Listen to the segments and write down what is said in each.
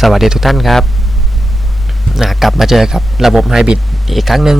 สวัสดีทุกท่านครับนะกลับมาเจอกับระบบไฮบริดอีกครั้งหนึ่ง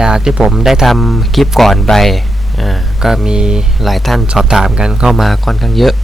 จากที่ผมได้ทำคลิปก่อนไปก็มีหลายท่านสอบถามกันเข้ามาค่อนข้างเยอะ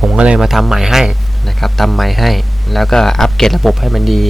ผมก็เลยมาทำใหม่ให้นะครับทำใหม่ให้ แล้วก็อัปเกรดระบบให้มันดี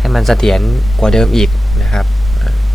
ให้มันเสถียรกว่าเดิมอีกนะครับ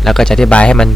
แล้วก็จะอธิบายให้มัน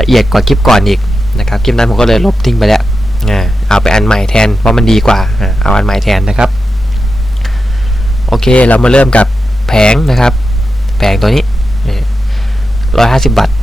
ละเอียดกว่าคลิปก่อนอีกนะครับคลิปนั้นผมก็เลยลบทิ้งไปแล้วเอาไปอันใหม่แทนเพราะมันดีกว่าเอาอันใหม่แทนนะครับ โอเค เรามาเริ่มกับแผงนะครับ แผงตัวนี้ร้อยห้าสิบวัตต์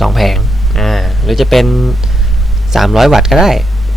สองแผงอ่าหรือจะเป็นสามร้อยวัตต์ก็ได้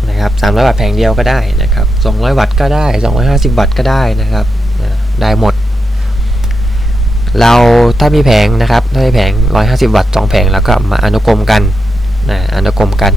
นะครับสามร้อยวัตต์แผงเดียวก็ได้นะครับสองร้อยวัตต์ก็ได้สองร้อยห้าสิบวัตต์ก็ได้นะครับได้หมด เราถ้ามีแผงนะครับถ้ามีแผงร้อยห้าสิบวัตต์สองแผงแล้วก็มาอนุกรมกันนะอนุกรมกัน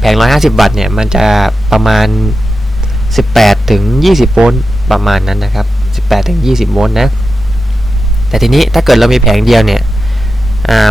แผงร้อยห้าสิบวัตต์เนี่ยมันจะประมาณ18ถึง20โวลต์ประมาณนั้นนะครับ 18ถึง20 โวลต์นะ แต่ทีนี้ถ้าเกิดเรามีแผงเดียวเนี่ย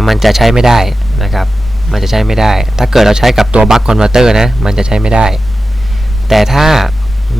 มันจะใช้ไม่ได้นะครับ มันจะใช้ไม่ได้ ถ้าเกิดเราใช้กับตัวบัคคอนเวอร์เตอร์นะ มันจะใช้ไม่ได้ แต่ถ้า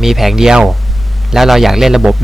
มีแผงเดียว แล้วเราอยากเล่นระบบ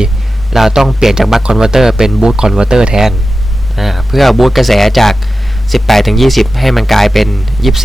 24 เราต้องเปลี่ยนจากบัคคอนเวอร์เตอร์เป็นบูตคอนเวอร์เตอร์แทน เพื่อบูตกระแสจาก 18ถึง20 ให้มันกลายเป็น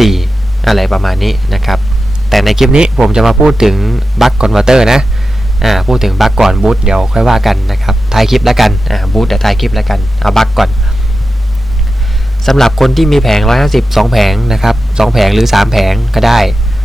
24 อะไรประมาณนี้นะครับ แต่ในคลิปนี้ผมจะมาพูดถึงบัคคอนเวอร์เตอร์นะ อ่าพูดถึงบัคก่อนบูตเดี๋ยวค่อยว่ากันนะครับท้ายคลิปแล้วกันอ่าบูตเดี๋ยวท้ายคลิปแล้วกันเอาบัคก่อนสำหรับคนที่มีแผง 150 2 แผงนะครับ2แผงหรือ 3 แผงก็ได้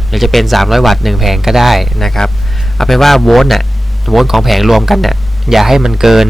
หรือจะเป็น 300 วัตต์1แผงก็ได้นะครับเอาเป็นว่าโวลต์น่ะโวลต์ของแผงรวมกันน่ะอย่าให้มันเกิน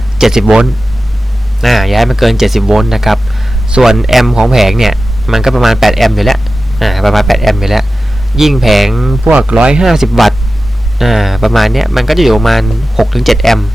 70 โวลต์อ่าอย่าให้มันเกิน 70 โวลต์นะครับส่วนแอมป์ของแผงเนี่ยมันก็ประมาณ 8 แอมป์อยู่แล้วอ่าประมาณ 8 แอมป์อยู่แล้ว ยิ่งแผงพวก 150 วัตต์ อ่าประมาณเนี้ยมันก็จะอยู่ประมาณ 6-7 แอมป์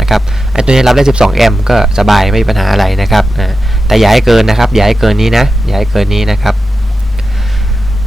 นะครับไอตัวนี้รับได้ 12 แอมป์ก็สบายไม่มีปัญหาอะไรนะครับอ่าแต่อย่าให้เกินนะครับอย่าให้เกินนี้นะอย่าให้เกินนี้นะครับ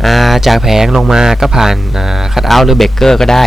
อ่าจากแผงลงมาก็ผ่านอ่าคัตเอาท์หรือเบรกเกอร์ก็ได้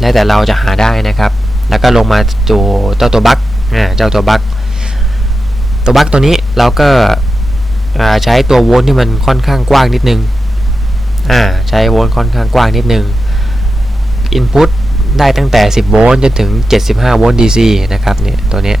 แล้วแต่เราจะหาได้นะครับ แล้วก็ลงมาจูเจ้าตัวบัคอ่าเจ้าตัวบัคตัวบัคตัวนี้เราก็าใช้ตัวโวลต์ที่มันค่อนข้างกว้างนิดนึงอ่าใช้โวลต์ค่อนข้างกว้างนิดนึง Input ได้ตั้งแต่ 10 โวลต์จนถึง 75 โวลต์ DC นะครับเนี่ยตัวนี้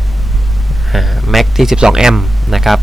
แม็กที่ 12 แอมป์นะครับ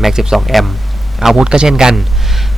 แม็ก 12 แอมป์เอาพุทก็เช่นกัน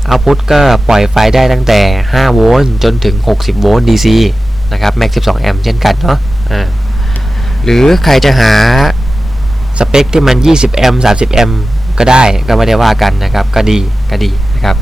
เอาพุทก็ปล่อยไฟได้ตั้งแต่ 5 โวลต์จนถึง 60 โวลต์ DC นะครับแม็ก 12 แอมป์เช่นกันเนาะหรือใครจะหาสเปคที่มัน 20 แอมป์30 แอมป์ก็ได้ก็ไม่ได้ว่ากันนะครับ ก็ดีก็ดีนะครับ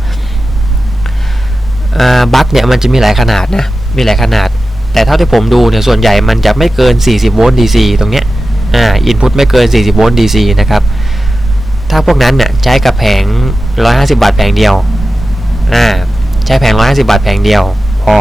บัคเนี่ยมันจะมีหลายขนาดนะ มีหลายขนาด แต่เท่าที่ผมดูเนี่ยส่วนใหญ่มันจะไม่เกิน 40 โวลต์ DC ตรงเนี้ยอ่าอินพุตไม่เกิน 40 โวลต์ DC นะครับ ถ้าพวกนั้นเนี่ยใช้กับแผง 150บาทแผงเดียวอ่าใช้แผง 150บาทแผงเดียวพอ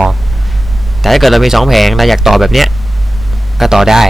แต่ถ้าเกิดเรามี 2 แผงเราอยากต่อแบบเนี้ยก็ต่อได้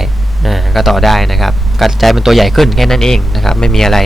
อ่าก็ต่อได้นะครับกระจายเป็นตัวใหญ่ขึ้นแค่นั้นเองนะครับไม่มีอะไร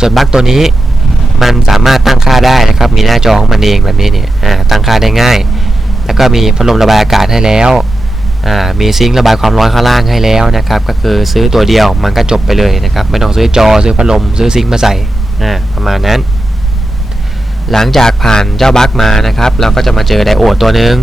ส่วนบัคตัวนี้มันสามารถตั้งค่าได้นะครับ มีหน้าจอของมันเองแบบนี้เนี่ยอ่าตั้งค่าได้ง่าย แล้วก็มีพัดลมระบายอากาศให้แล้วมีซิงค์ระบายความร้อนข้างล่างให้แล้วนะครับ ก็คือซื้อตัวเดียวมันก็จบไปเลยนะครับ ไม่ต้องซื้อจอซื้อพัดลมซื้อซิงค์มาใส่ประมาณนั้น หลังจากผ่านเจ้าบัคมานะครับ เราก็จะมาเจอไดโอดตัวหนึ่ง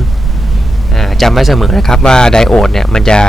อ่าจำไว้เสมอนะครับว่าไดโอดเนี่ยมันจะ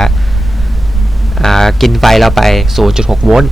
กินไฟเราไป 0.6 โวลต์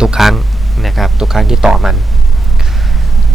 ทุกครั้งนะครับ ทุกครั้งที่ต่อมัน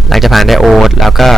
หลังจากผ่านไดโอดเราก็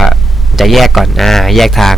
จะแยกก่อนอแยกทาง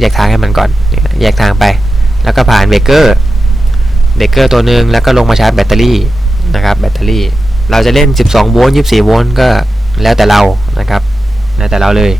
แยกทางให้มันก่อนแยกทางไป แล้วก็ผ่านเบรกเกอร์เบรกเกอร์ตัวหนึ่งแล้วก็ลงมาชาร์จแบตเตอรี่นะครับแบตเตอรี่ เราจะเล่น 12 โวลต์ 24 โวลต์ก็แล้วแต่เรานะครับแล้วแต่เราเลย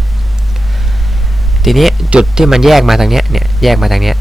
ทีนี้จุดที่มันแยกมาทางเนี้ยเนี่ยแยกมาทางเนี้ย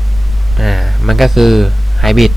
อ่ามันก็คือไฮบริด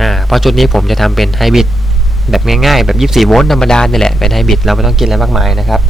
อ่าเพราะจุดนี้ผมจะทำเป็นไฮบริดแบบง่ายๆ แบบ 24 โวลต์ธรรมดานี่แหละเป็นไฮบริดเราไม่ต้องกินอะไรมากมายนะครับ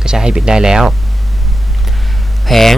ก็ใช้ไฮบริดได้แล้ว แผง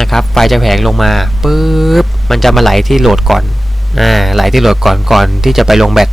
นะครับไฟจากแผงลงมาปุ๊บมันจะมาไหลที่โหลดก่อนอ่าไหลที่โหลดก่อนก่อนที่จะไปลงแบต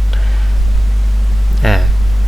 อ่า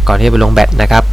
ก่อนที่จะไปลงแบตนะครับ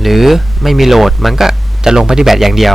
หรือไม่มีโหลดมันก็จะลงไปที่แบตอย่างเดียว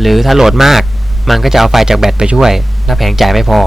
หรือถ้าโหลดมากมันก็จะเอาไฟจากแบตไปช่วย ถ้าแผงจ่ายไม่พอ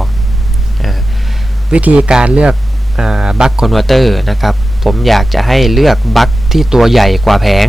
อวิธีการเลือกบัคคอนเวอร์เตอร์นะครับ ผมอยากจะให้เลือกบัคที่ตัวใหญ่กว่าแผง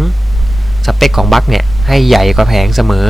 สเปคของบัคเนี่ยให้ใหญ่กว่าแผงเสมอ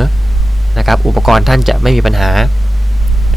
นะครับ อุปกรณ์ท่านจะไม่มีปัญหา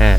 อ่า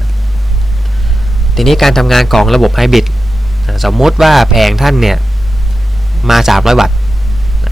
ทีนี้การทำงานของระบบไฮบริดสมมติว่าแผงท่านเนี่ยมา 300 วัตต์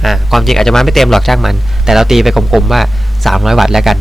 อ่าความจริงอาจจะมาไม่เต็มหรอกช่างมัน แต่เราตีไปกลมๆว่า 300 วัตต์แล้วกัน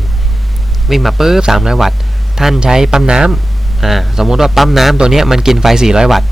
วิ่งมาปุ๊บ300 วัตต์ ท่านใช้ปั๊มน้ำอ่าสมมุติว่าปั๊มน้ำตัวนี้มันกินไฟ 400 วัตต์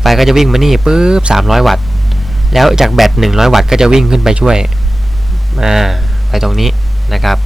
ไฟก็จะวิ่งมานี่ปุ๊บ300 วัตต์ แล้วจากแบต100 วัตต์ก็จะวิ่งขึ้นไปช่วยอ่าไปตรงนี้นะครับ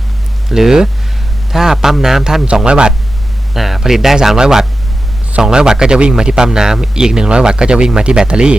หรือถ้าปั๊มน้ำท่าน 200 วัตต์ผลิตได้ 300 วัตต์ 200 วัตต์ก็จะวิ่งมาที่ปั๊มน้ำอีก 100 วัตต์ก็จะวิ่งมาที่แบตเตอรี่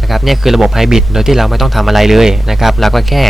นะครับนี่คือระบบไฮบริดโดยที่เราไม่ต้องทำอะไรเลยนะครับเราก็แค่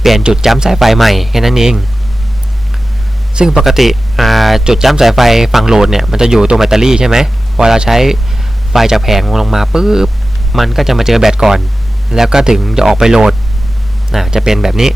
เปลี่ยนจุดจ้ำสายไฟใหม่แค่นั้นเอง ซึ่งปกติจุดจ้ำสายไฟฝั่งโหลดเนี่ยมันจะอยู่ตรงแบตเตอรี่ใช่ไหมพอเราใช้ไฟจากแผงลงมาปุ๊บมันก็จะมาเจอแบตก่อน แล้วก็ถึงจะออกไปโหลดจะเป็นแบบนี้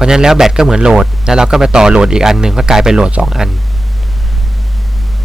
ราะฉะนั้นแล้วแบตก็เหมือนโหลด แล้วเราก็ไปต่อโหลดอีกอันหนึ่งก็กลายเป็นโหลด 2 อัน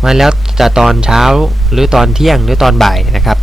มันแล้วจะตอนเช้าหรือตอนเที่ยงหรือตอนบ่ายนะครับ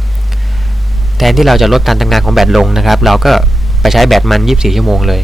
แทนที่เราจะลดการทำงานของแบตลงนะครับ เราก็ไปใช้แบตมัน 24 ชั่วโมงเลย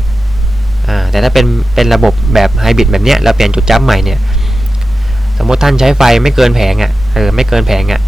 แต่ถ้าเป็นเป็นระบบแบบไฮบริดแบบเนี้ยเราเปลี่ยนจุดจับใหม่เนี่ยสมมติท่านใช้ไฟไม่เกินแผงอะ่ะเออไม่เกินแผงอะ่ะ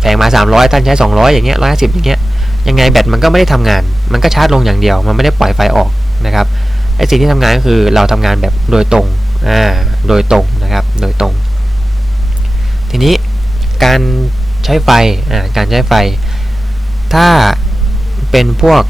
แผงมา 300 ท่านใช้ 200 อย่างเงี้ย150 อย่างเงี้ยยังไงแบตมันก็ไม่ได้ทำงาน มันก็ชาร์จลงอย่างเดียว มันไม่ได้ปล่อยไฟออกนะครับ ไอสิ่งที่ทำงานก็คือเราทำงานแบบโดยตรงอ่าโดยตรงนะครับ โดยตรง ทีนี้การใช้ไฟอ่าการใช้ไฟ ถ้าเป็นพวก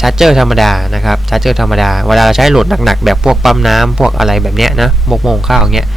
ชาร์จเจอร์ธรรมดานะครับชาร์จเจอร์ธรรมดาเวลาเราใช้โหลดหนักๆแบบพวกปั๊มน้ำพวกอะไรแบบเนี้ยนะโมกโมงข้าวอย่างเงี้ย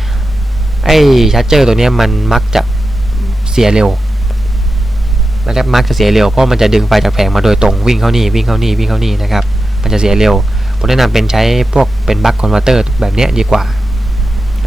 ไอ้ชาร์จเจอร์ตัวเนี้ยมันมักจะเสียเร็วมันจะมักจะเสียเร็วเพราะมันจะดึงไฟจากแผงมาโดยตรงวิ่งเข้านี่วิ่งเข้านี่วิ่งเข้านี่นะครับ มันจะเสียเร็ว ผมแนะนำเป็นใช้พวกเป็นบัคคอนเวอร์เตอร์แบบเนี้ยดีกว่า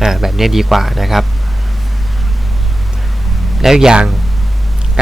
อ่า แบบเนี้ยดีกว่านะครับ แล้วอย่าง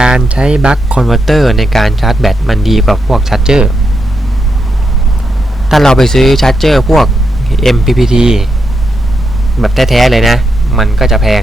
การใช้บัคคอนเวอร์เตอร์ในการชาร์จแบตมันดีกว่าพวกชาร์จเจอร์ ถ้าเราไปซื้อชาร์จเจอร์พวก MPPT แบบแท้ๆเลยนะ มันก็จะแพง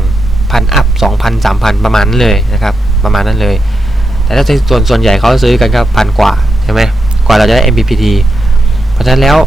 พันอัพสองพันสามพันประมาณนั้นเลยนะครับ ประมาณนั้นเลย แต่ถ้าส่วนส่วนใหญ่เขาซื้อกันก็พันกว่าใช่ไหมกว่าเราจะได้ MPPT เพราะฉะนั้นแล้ว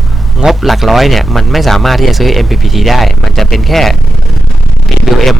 งบหลักร้อยเนี่ย มันไม่สามารถที่จะซื้อ MPPT ได้ มันจะเป็นแค่ PWM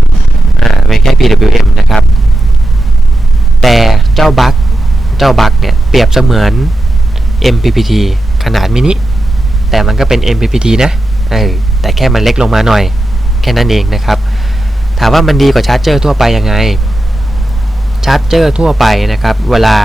อ่าเป็นแค่ PWM นะครับ แต่เจ้าบัคเจ้าบัคเนี่ย เปรียบเสมือน MPPT ขนาดมินิ แต่มันก็เป็น MPPT นะเออแต่แค่มันเล็กลงมาหน่อย แค่นั้นเองนะครับ ถามว่ามันดีกว่าชาร์จเจอร์ทั่วไปยังไง ชาร์จเจอร์ทั่วไปนะครับ เวลา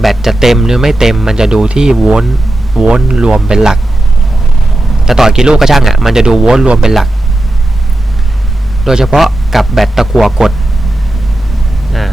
แบตจะเต็มหรือไม่เต็มมันจะดูที่โวลต์ โวลต์รวมเป็นหลักจะต่อกี่ลูกก็ช่างอะ่ะ มันจะดูโวลต์รวมเป็นหลัก โดยเฉพาะกับแบตตะกั่วกด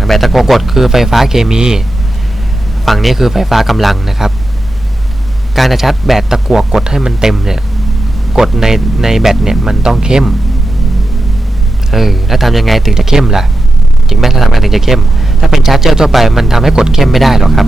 แบตตะกั่วกดคือไฟฟ้าเคมี ฝั่งนี้คือไฟฟ้ากำลังนะครับ การจะชาร์จแบตตะกั่วกดให้มันเต็มเนี่ย กดในในแบตเนี่ยมันต้องเข้ม เออ แล้วทำยังไงถึงจะเข้มล่ะจริงไหมถ้าทำงานถึงจะเข้ม ถ้าเป็นชาร์จเจอร์ทั่วไปมันทำให้กดเข้มไม่ได้หรอกครับ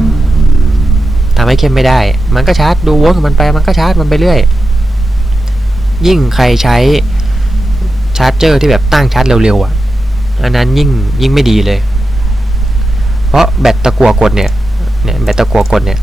ทำให้เข้มไม่ได้ มันก็ชาร์จดูโวลต์ของมันไป มันก็ชาร์จมันไปเรื่อย ยิ่งใครใช้ชาร์จเจอร์ที่แบบตั้งชาร์จเร็วๆอะ อันนั้นยิ่งยิ่งไม่ดีเลย เพราะแบตตะกัวกดเนี่ย เนี่ยแบตตะกัวกดเนี่ย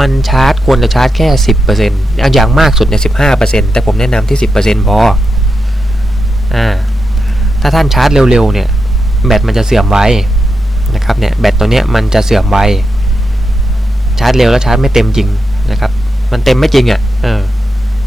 มันชาร์จควรจะชาร์จแค่สิบเปอร์เซ็นต์อย่างมากสุดเนี่ยสิบห้าเปอร์เซ็นต์แต่ผมแนะนำที่สิบเปอร์เซ็นต์พอ อ่า ถ้าท่านชาร์จเร็วๆเนี่ยแบตมันจะเสื่อมไวนะครับเนี่ยแบตตัวเนี้ยมันจะเสื่อมไว ชาร์จเร็วแล้วชาร์จไม่เต็มจริงนะครับ มันเต็มไม่จริงอะ่ะเออ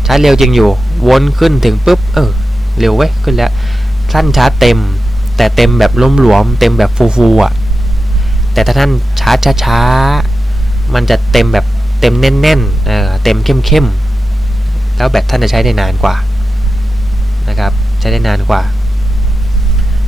ชาร์จเร็วจริงอยู่ วนขึ้นถึงปุ๊บเออเร็วเว้ยขึ้นแล้วท่านชาร์จเต็ม แต่เต็มแบบล้มหลวมเต็มแบบฟูๆอะแต่ถ้าท่านชาร์จช้าๆมันจะเต็มแบบเต็มแน่นๆเออเต็มเข้มๆแล้วแบตท่านจะใช้ได้นานกว่านะครับ ใช้ได้นานกว่า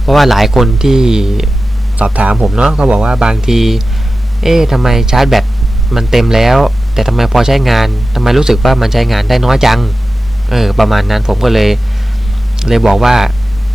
เพราะว่าหลายคนที่สอบถามผมเนาะก็บอกว่าบางที เอ๊ะทำไมชาร์จแบต มันเต็มแล้ว แต่ทำไมพอใช้งานทำไมรู้สึกว่ามันใช้งานได้น้อยจัง เออ ประมาณนั้นผมก็เลย เลยบอกว่า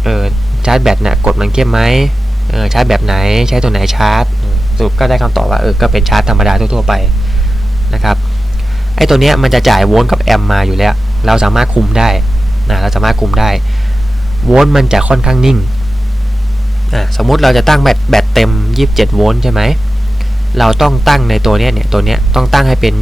เออชาร์จแบตเนี่ยกดมันเข้มไหมเออชาร์จแบบไหนใช้ตัวไหนชาร์จสรุปก็ได้คำตอบว่าเออก็เป็นชาร์จธรรมดาทั่วๆไปนะครับไอ้ตัวเนี้ยมันจะจ่ายโวลต์กับแอมมาอยู่แล้ว เราสามารถคุมได้นะเราสามารถคุมได้ โวลต์มันจะค่อนข้างนิ่งอ่าสมมุติเราจะตั้งแบตแบตเต็ม 27 โวลต์ใช่ไหม เราต้องตั้งในตัวเนี้ยเนี่ยตัวเนี้ยต้องตั้งให้เป็น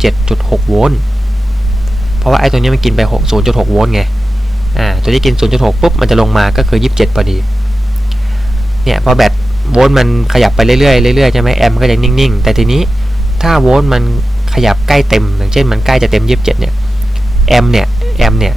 27.6 โวลต์ เพราะว่าไอ้ตัวนี้มันกินไป 0.6 โวลต์ไง อ่า ตัวนี้กิน 0.6 ปุ๊บ มันจะลงมาก็คือ 27พอดี เนี่ย พอแบตโวลต์มันขยับไปเรื่อยๆเรื่อยๆใช่ไหมแอมก็จะนิ่งๆ แต่ทีนี้ถ้าโวลต์มันขยับใกล้เต็ม อย่างเช่นมันใกล้จะเต็ม 27 เนี่ย แอมเนี่ย แอมเนี่ย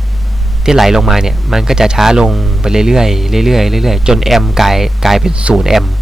ที่ไหลลงมาเนี่ย มันก็จะช้าลงไปเรื่อยๆเรื่อยๆเรื่อยๆ จนแอมกลายกลายเป็น 0 แอมป์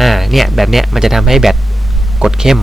อ่าเนี่ยแบบเนี้ยมันจะทำให้แบตกดเข้ม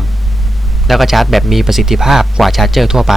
แล้วก็ชาร์จแบบมีประสิทธิภาพกว่าชาร์จเจอร์ทั่วไป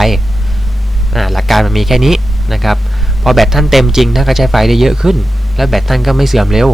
อ่าหลักการมันมีแค่นี้นะครับพอแบตท่านเต็มจริงท่านก็ใช้ไฟได้เยอะขึ้น แล้วแบตท่านก็ไม่เสื่อมเร็ว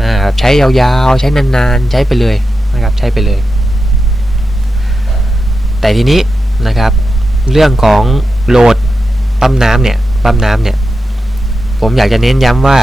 อ่าใช้ยาวๆ ใช้นานๆ ใช้ไปเลยนะครับใช้ไปเลย แต่ทีนี้นะครับ เรื่องของโหลดปั๊มน้ำเนี่ยปั๊มน้ำเนี่ยผมอยากจะเน้นย้ำว่า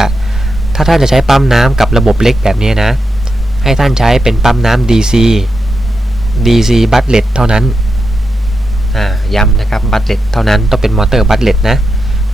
ถ้าท่านจะใช้ปั๊มน้ำกับระบบเล็กแบบนี้นะ ให้ท่านใช้เป็นปั๊มน้ำ DC DC บัตเลตเท่านั้น ย้ำนะครับบัตเลตเท่านั้นต้องเป็นมอเตอร์บัตเลตนะ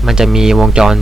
มันจะมีวงจร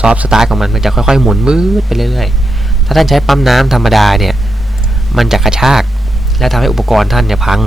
ซอฟต์สตาร์ทของมันมันจะค่อยๆ หมุนมืดไปเรื่อยๆ ถ้าท่านใช้ปั๊มน้ำธรรมดาเนี่ย มันจะกระชาก และทำให้อุปกรณ์ท่านเนี่ยพัง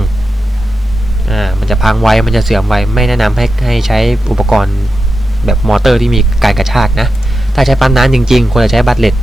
มันจะพังไว มันจะเสื่อมไว ไม่แนะนำให้ให้ใช้อุปกรณ์แบบมอเตอร์ที่มีการกระชากนะ ถ้าใช้ปั๊มน้ำจริงๆ ควรจะใช้บัตเลต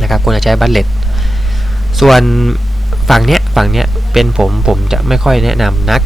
นะครับ ควรจะใช้บัตเลต ส่วนฝั่งเนี้ยฝั่งเนี้ยเป็นผมผมจะไม่ค่อยแนะนำนัก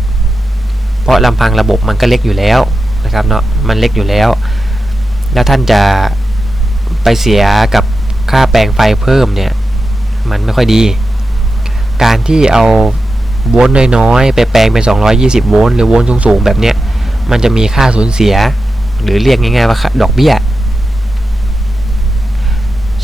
เพราะลำพังระบบมันก็เล็กอยู่แล้วนะครับเนาะมันเล็กอยู่แล้ว แล้วท่านจะไปเสียกับค่าแปลงไฟเพิ่มเนี่ยมันไม่ค่อยดี การที่เอาโวลต์น้อยๆ ไปแปลงเป็น 220 โวลต์หรือโวลต์สูงๆ แบบเนี้ย มันจะมีค่าสูญเสีย หรือเรียกง่ายๆว่าดอกเบี้ย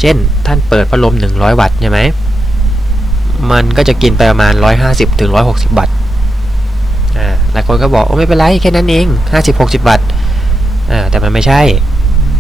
เช่นท่านเปิดพัดลม 100 วัตต์ใช่ไหม มันก็จะกินไปประมาณ 150ถึง160วัตต์อ่าหลายคนก็บอกโอ้ไม่เป็นไรแค่นั้นเอง 50-60วัตต์อ่าแต่มันไม่ใช่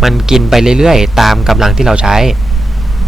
มันกินไปเรื่อยๆ ตามกำลังที่เราใช้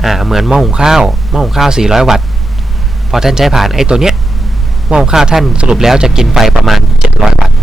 อ่าเหมือนหม้อหุงข้าวหม้อหุงข้าว 400 วัตต์พอท่านใช้ผ่านไอ้ตัวเนี้ยหม้อหุงข้าวท่านสรุปแล้วจะกินไฟประมาณ 700 วัตต์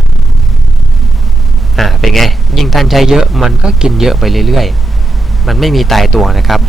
อ่าเป็นไง ยิ่งท่านใช้เยอะมันก็กินเยอะไปเรื่อยๆ มันไม่มีตายตัวนะครับ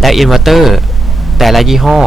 และอินเวอร์เตอร์แต่ละยี่ห้อ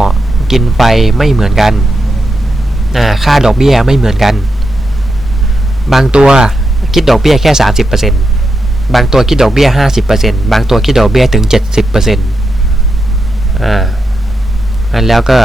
กินไฟไม่เหมือนกันค่าดอกเบี้ยไม่เหมือนกัน บางตัวคิดดอกเบี้ยแค่ 30%บางตัวคิดดอกเบี้ย 50%บางตัวคิดดอกเบี้ยถึง 70%อ่าอันแล้วก็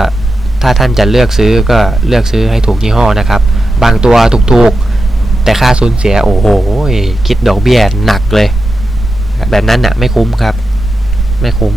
ถ้าท่านจะเลือกซื้อก็เลือกซื้อให้ถูกยี่ห้อนะครับ บางตัวถูกๆ แต่ค่าสูญเสียโอ้โหคิดดอกเบี้ยหนักเลย แบบนั้นน่ะไม่คุ้มครับ ไม่คุ้ม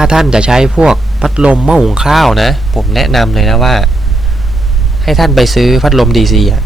ถ้าท่านจะใช้พวกพัดลมหม้อหุงข้าวนะ ผมแนะนำเลยนะว่า ให้ท่านไปซื้อพัดลม DC อะ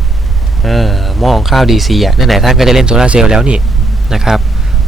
เออหม้อหุงข้าว DC อะไหนๆท่านก็จะเล่นโซลาเซลล์แล้วนี่นะครับ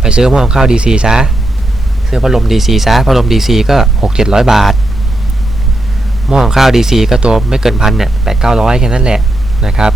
ไปซื้อหม้อหุงข้าว DC ซะซื้อพัดลม DC ซะพัดลม DC ก็หกเจ็ดร้อยบาทหม้อหุงข้าว DC ก็ตัวไม่เกินพันเนี่ยแปดเก้าร้อยแค่นั้นแหละนะครับ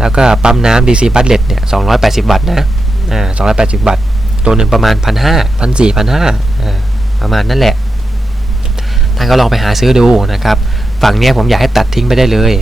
แล้วก็ปั๊มน้ำ DC บัตเลตเนี่ยสองร้อยแปดสิบวัตต์นะอ่าสองร้อยแปดสิบวัตต์ตัวหนึ่งประมาณพันห้าพันสี่พันห้าอ่า ประมาณนั่นแหละ ท่านก็ลองไปหาซื้อดูนะครับ ฝั่งเนี้ยผมอยากให้ตัดทิ้งไปได้เลย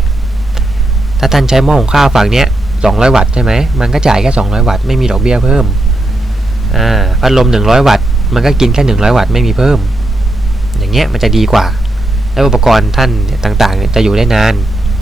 ถ้าท่านใช้หม้อหุงข้าวฝั่งเนี้ย200 วัตต์ใช่ไหมมันก็จ่ายแค่ 200 วัตต์ไม่มีดอกเบี้ยเพิ่ม อ่า พัดลม 100 วัตต์ มันก็กินแค่ 100 วัตต์ไม่มีเพิ่ม อย่างเงี้ยมันจะดีกว่า แล้วอุปกรณ์ท่านต่างๆ จะอยู่ได้นาน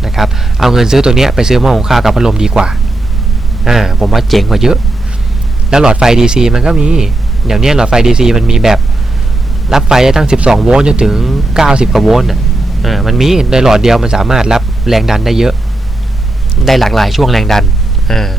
นะครับ เอาเงินซื้อตัวเนี้ยไปซื้อหม้อหุงข้าวกับพัดลมดีกว่า อ่า ผมว่าเจ๋งกว่าเยอะ แล้วหลอดไฟ DC มันก็มี เดี๋ยวนี้หลอดไฟ DC มันมีแบบ รับไฟได้ตั้ง 12 โวลต์จนถึง 90 กว่าโวลต์อะอ่ามันมีในหลอดเดียวมันสามารถรับแรงดันได้เยอะ ได้หลากหลายช่วงแรงดันอ่า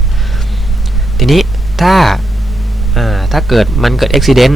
ทีนี้ถ้าอ่าถ้าเกิดมันเกิดอุบิเหตุ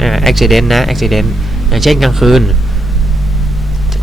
อ่าอุบิเหตุนะอุบิเหตุอย่างเช่นกลางคืน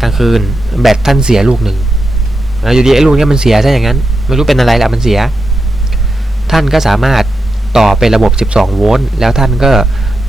กลางคืนแบตท่านเสียลูกหนึ่งอ่าอยู่ดีไอ้ลูกนี้มันเสียซะอย่างนั้นไม่รู้เป็นอะไรละมันเสีย ท่านก็สามารถต่อเป็นระบบ 12 โวลต์แล้วท่านก็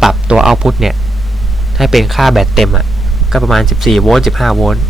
ปรับตัวเอาพุตเนี่ย ให้เป็นค่าแบตเต็มอะ ก็ประมาณ 14 โวลต์ 15 โวลต์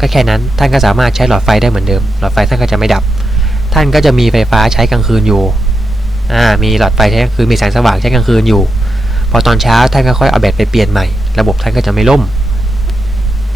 ก็แค่นั้น ท่านก็สามารถใช้หลอดไฟได้เหมือนเดิม หลอดไฟท่านก็จะไม่ดับ ท่านก็จะมีไฟฟ้าใช้กลางคืนอยู่ อ่า มีหลอดไฟใช้กลางคืน มีแสงสว่างใช้กลางคืนอยู่ พอตอนเช้าท่านก็ค่อยเอาแบตไปเปลี่ยนใหม่ ระบบท่านก็จะไม่ล่ม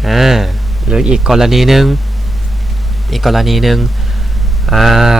อ่า หรืออีกกรณีหนึ่ง อีกกรณีหนึ่ง อ่า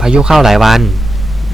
พายุเข้าหลายวัน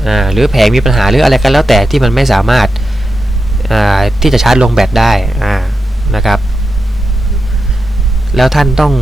อ่า หรือแผงมีปัญหาหรืออะไรก็แล้วแต่ที่มันไม่สามารถ ที่จะชาร์จลงแบตได้อ่านะครับ แล้วท่านต้อง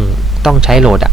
ต้องใช้โหลดอะ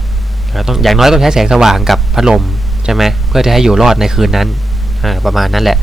ต้องอย่างน้อยต้องใช้แสงสว่างกับพัดลมใช่ไหมเพื่อจะให้อยู่รอดในคืนนั้นอ่าประมาณนั้นแหละ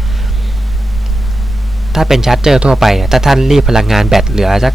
ถ้าเป็นชาร์จเจอร์ทั่วไป ถ้าท่านรีบพลังงานแบตเหลือสัก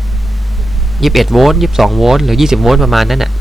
21โวลต์22โวลต์หรือ 20โวลต์ประมาณนั้นน่ะ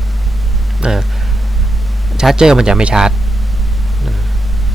ชาร์จเจอร์มันจะไม่ชาร์จ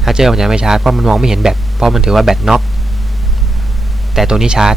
ชาร์จเจอร์มันจะไม่ชาร์จเพราะมันมองไม่เห็นแบตเพราะมันถือว่าแบตน็อก แต่ตัวนี้ชาร์จ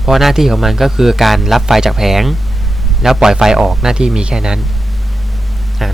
เพราะหน้าที่ของมันก็คือการรับไฟจากแผง แล้วปล่อยไฟออกหน้าที่มีแค่นั้น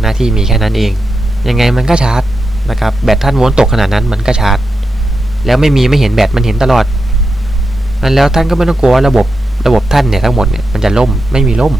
หน้าที่มีแค่นั้นเอง ยังไงมันก็ชาร์จนะครับแบตท่านโวลต์ตกขนาดนั้นมันก็ชาร์จ แล้วไม่มีไม่เห็นแบตมันเห็นตลอดมันแล้วท่านก็ไม่ต้องกลัวว่าระบบระบบท่านเนี่ยทั้งหมดเนี่ยมันจะล่มไม่มีล่ม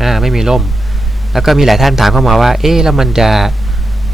อ่าไม่มีล่ม แล้วก็มีหลายท่านถามเข้ามาว่า เอ๊ะแล้วมันจะ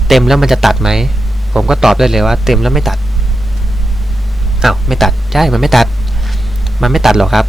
เต็มแล้วมันจะตัดไหม ผมก็ตอบได้เลยว่า เต็มแล้วไม่ตัด อ้าวไม่ตัดใช่มันไม่ตัด มันไม่ตัดหรอกครับ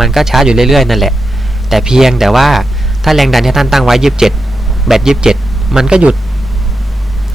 มันก็ชาร์จอยู่เรื่อยๆนั่นแหละ แต่เพียงแต่ว่าถ้าแรงดันที่ท่านตั้งไว้ยี่สิบเจ็ดแบตยี่สิบเจ็ดมันก็หยุด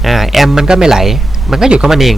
อ่าแอมมันก็ไม่ไหล มันก็หยุดของมันเอง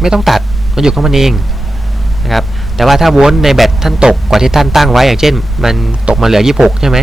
ไม่ต้องตัดมันหยุดของมันเองนะครับแต่ว่าถ้าโวลต์ในแบตท่านตกกว่าที่ท่านตั้งไว้อย่างเช่น มันตกมาเหลือ 26 ใช่ไหม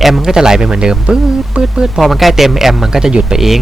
แอมมันก็จะไหลไปเหมือนเดิมปื๊ดปื๊ดปื๊ดพอมันใกล้เต็มแอมมันก็จะหยุดไปเอง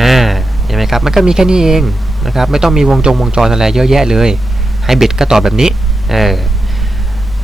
อ่าเห็นไหมครับ มันก็มีแค่นี้เอง นะครับไม่ต้องมีวงจงวงจรอะไรเยอะแยะเลยไฮบริดก็ตอบแบบนี้เออ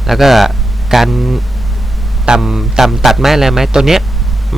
แล้วก็การต่ำต่ำตัดไหมอะไรไหมตัวเนี้ย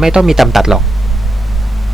ไม่ต้องมีต่ำตัดหรอก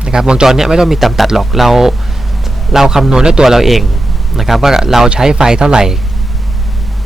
นะครับวงจรเนี้ยไม่ต้องมีต่ำตัดหรอกเราเราคำนวณด้วยตัวเราเองนะครับว่าเราใช้ไฟเท่าไหร่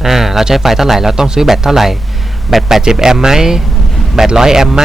อ่าเราใช้ไฟเท่าไหร่เราต้องซื้อแบตเท่าไหร่แบต80แอมป์ไหมแบต100แอมป์ไหม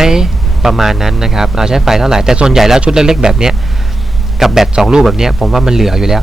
ประมาณนั้นนะครับ เราใช้ไฟเท่าไหร่แต่ส่วนใหญ่แล้วชุดเล็กๆแบบเนี้ย กับแบต2ลูกแบบนี้ผมว่ามันเหลืออยู่แล้ว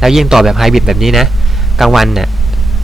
แล้วยิ่งต่อแบบไฮบริดแบบนี้นะกลางวันเนี่ย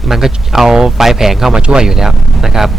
มันก็เอาไฟแผงเข้ามาช่วยอยู่แล้วนะครับ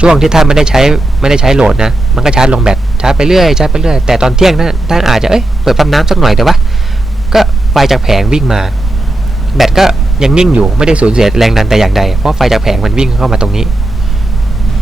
ช่วงที่ท่านไม่ได้ใช้ไม่ได้ใช้โหลดนะมันก็ชาร์จลงแบตชาร์จไปเรื่อยชาร์จไปเรื่อยแต่ตอนเที่ยงนั้นท่านอาจจะเอ้ยเปิดปั๊มน้ำสักหน่อยแต่ว่า ก็ไฟจากแผงวิ่งมา แบตก็ยังนิ่งอยู่ไม่ได้สูญเสียแรงดันแต่อย่างใดเพราะไฟจากแผงมันวิ่งเข้ามาตรงนี้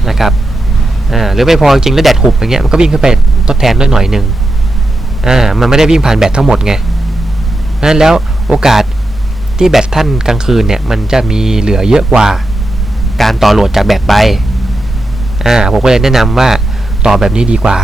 นะครับอ่าหรือไม่พอจริงแล้วแดดหุบอย่างเงี้ยมันก็วิ่งขึ้นไปทดแทนด้วยหน่อยหนึ่ง อ่ามันไม่ได้วิ่งผ่านแบตทั้งหมดไงนั้นแล้วโอกาสที่แบตท่านกลางคืนเนี่ย มันจะมีเหลือเยอะกว่า การต่อโหลดจากแบตไป อ่า ผมก็เลยแนะนำว่าต่อแบบนี้ดีกว่า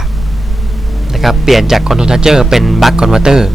นะครับ เปลี่ยนจากคอนโทรลทัชเจอร์เป็นบัคคอนเวอร์เตอร์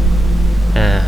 อ่า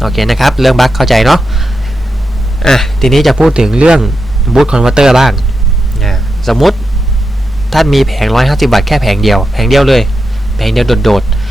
โอเคนะครับ เรื่องบัคเข้าใจเนาะ อะ ทีนี้จะพูดถึงเรื่องบูตคอนเวอร์เตอร์บ้าง อ่า สมมติท่านมีแผง 150 วัตต์แค่แผงเดียว แผงเดียวเลย แผงเดียวโดดๆ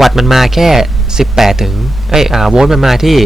วัตต์มันมาแค่ 18 ถึงเอ้ยอ่าโวลต์มันมาที่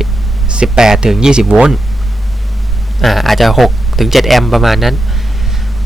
18 ถึง 20 โวลต์อ่าอาจจะ 6 ถึง 7 แอมป์ประมาณนั้น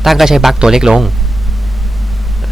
ตั้งก็ใช้บัคตัวเล็กลง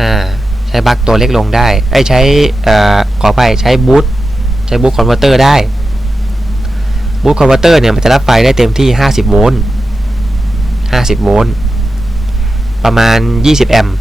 อ่าใช้บัคตัวเล็กลงได้ไอ้ใช้อ่อขอไปใช้บูตใช้บูตคอนเวอร์เตอร์ได้บูตคอนเวอร์เตอร์เนี่ยมันจะรับไฟได้เต็มที่ 50 โวลต์ 50 โวลต์ ประมาณ 20 แอมป์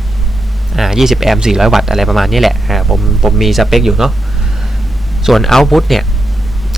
อ่า20 แอมป์ 400 วัตต์ อะไรประมาณนี้แหละ อ่า ผม ผมมีสเปคอยู่เนาะ ส่วนเอาต์พุตเนี่ย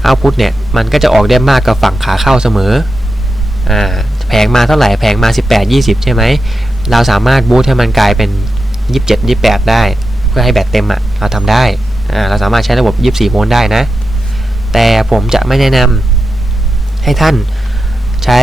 เอาต์พุตเนี่ย มันก็จะออกได้มากกับฝั่งขาเข้าเสมอ อ่า แผงมาเท่าไหร่ แผงมา 18 20 ใช่ไหม เราสามารถบูตให้มันกลายเป็น 27 28 ได้ เพื่อให้แบตเต็มอะ่ะ เราทำได้ อ่า เราสามารถใช้ระบบ 24 โวลต์ได้นะ แต่ผมจะไม่แนะนำให้ท่านใช้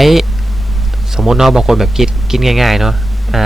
สมมติเนาะบางคนแบบคิดคิดง่ายๆเนาะ อ่า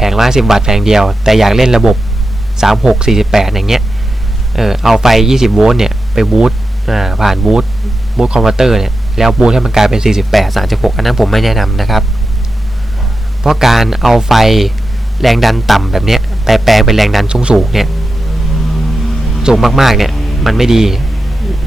แผงละ10วัตต์แผงเดียว แต่อยากเล่นระบบ 36 48 อย่างเงี้ย เออเอาไฟ 20 โวลต์เนี่ย ไปบูตอ่าผ่านบูตบูตคอนเวอร์เตอร์เนี่ย แล้วบูตให้มันกลายเป็น 48 36 อันนั้นผมไม่แนะนำนะครับ เพราะการเอาไฟแรงดันต่ำแบบเนี้ยไปแปลงเป็นแรงดันสูงๆเนี่ย สูงมากๆเนี่ย มันไม่ดี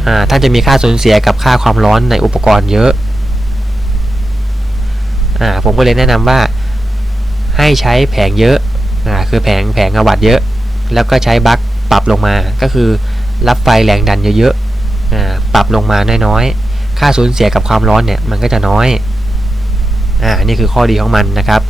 อ่าท่านจะมีค่าสูญเสียกับค่าความร้อนในอุปกรณ์เยอะอ่าผมก็เลยแนะนำว่า ให้ใช้แผงเยอะอ่าคือแผงแผงอวัตต์เยอะ แล้วก็ใช้บัคปรับลงมา ก็คือรับไฟแรงดันเยอะๆอ่าปรับลงมาน้อยๆ ค่าสูญเสียกับความร้อนเนี่ยมันก็จะน้อยอ่านี่คือข้อดีของมันนะครับ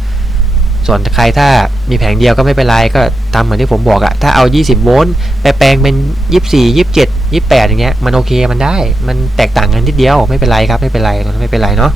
ส่วนใครถ้ามีแผงเดียวก็ไม่เป็นไรก็ตามเหมือนที่ผมบอกอะถ้าเอา 20 โวลต์ไปแปลงเป็น 24 27 28 อย่างเงี้ยมันโอเคมันได้ มันแตกต่างกันนิดเดียวไม่เป็นไรครับไม่เป็นไรไม่เป็นไรเนาะ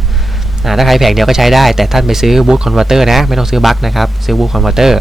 ถ้าใครแผงเดียวก็ใช้ได้ แต่ท่านไปซื้อบูทคอนเวอร์เตอร์นะ ไม่ต้องซื้อบัคนะครับ ซื้อบูทคอนเวอร์เตอร์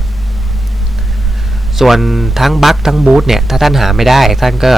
ส่วนทั้งบัคทั้งบูทเนี่ย ถ้าท่านหาไม่ได้ ท่านก็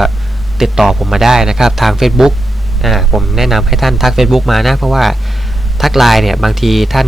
ติดต่อผมมาได้นะครับ ทาง Facebook อ่า ผมแนะนำให้ท่านทัก Facebook มานะ เพราะว่าทักไลน์เนี่ย บางทีท่าน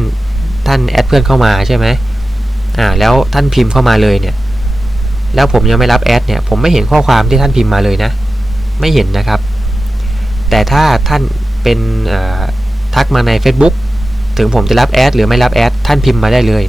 ท่านแอดเพื่อนเข้ามาใช่ไหมอ่า แล้วท่านพิมพ์เข้ามาเลยเนี่ย แล้วผมยังไม่รับแอดเนี่ย ผมไม่เห็นข้อความที่ท่านพิมพ์มาเลยนะ ไม่เห็นนะครับ แต่ถ้าท่านเป็นอ่อ ทักมาใน Facebook ถึงผมจะรับแอดหรือไม่รับแอดท่านพิมพ์มาได้เลย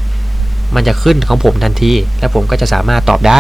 มันจะขึ้นของผมทันที แล้วผมก็จะสามารถตอบได้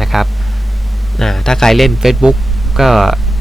นะครับถ้าใครเล่น Facebook ก็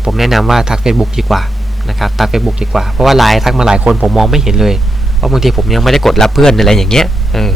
ผมแนะนำว่าทัก Facebook ดีกว่านะครับทัก Facebook ดีกว่าเพราะว่าไลน์ทักมาหลายคนผมมองไม่เห็นเลยเพราะบางทีผมยังไม่ได้กดรับเพื่อนอะไรอย่างเงี้ยเออ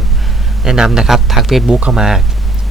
แนะนำนะครับทัก Facebook เข้ามา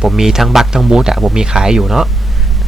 ผมมีทั้งบัคทั้งบูธอะผมมีขายอยู่เนาะ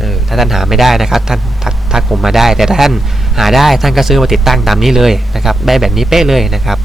เออถ้าท่านหาไม่ได้นะครับ ท่านทักทักผมมาได้ แต่ถ้าท่านหาได้ท่านก็ซื้อมาติดตั้งตามนี้เลยนะครับได้แบบนี้เป๊ะเลยนะครับ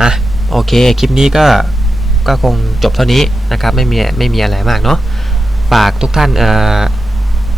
อะโอเคคลิปนี้ก็ก็คงจบเท่านี้นะครับไม่มีไม่มีอะไรมากเนาะฝากทุกท่านเอ่อ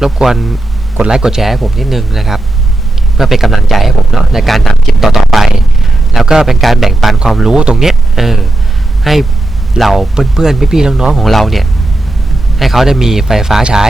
รบกวนกดไลค์กดแชร์ให้ผมนิดนึงนะครับเพื่อเป็นกำลังใจให้ผมเนาะในการทำคลิปต่อๆไป แล้วก็เป็นการแบ่งปันความรู้ตรงเนี้ยเออให้เหล่าเพื่อนๆพี่ๆน้องๆของเราเนี่ย ให้เขาได้มีไฟฟ้าใช้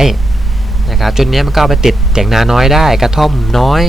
นะครับจนนี้มันก็ไปติดเถียงนาน้อยได้ กระท่อมน้อย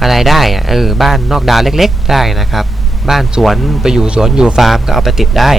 อะไรได้เออบ้านนอกดาวเล็กๆ ได้นะครับ บ้านสวนไปอยู่สวนอยู่ฟาร์มก็เอาไปติดได้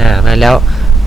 อ่าแล้ว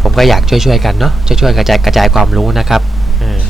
ผมก็อยากช่วยๆกันเนาะช่วยๆกระจายกระจายความรู้นะครับออ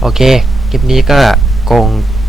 โอเคคลิปนี้ก็คง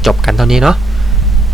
จบกันเท่านี้เนาะ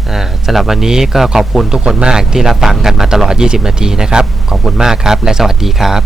อ่าสำหรับวันนี้ก็ขอบคุณทุกคนมากที่รับฟังกันมาตลอด 20 นาทีนะครับ ขอบคุณมากครับ และสวัสดีครับ